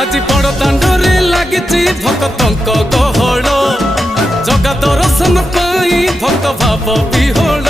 আজি বড় ଦାଣ୍ଡରେ ଲାଗିଛି ଭକ୍ତଙ୍କ ଗହଳ ଜଗା ଦର୍ଶନ ପାଇଁ ଭକ୍ତ ଭାବ ବିହୋଳ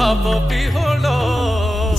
ଭାବ ବିହୋଳ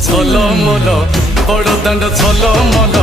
ଝଲ ମଲ ବଡ଼ ଦାଣ୍ଡ ଝଲ ମଲ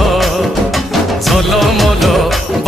ଝଲ ମଲ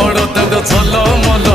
ବଡ଼ ଦାଣ୍ଡ ଝଲ ମଲ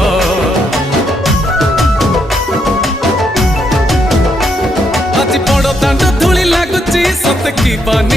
আজি বড় দাণ্ড ধূলি লাগুଛି সতে কি পান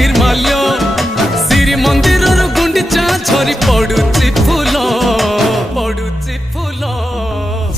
ফুল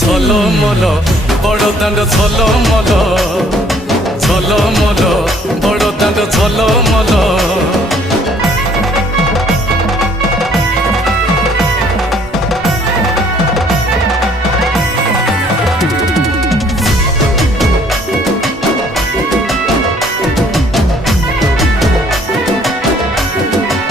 ছলমল বড় দাণ্ড ছলমল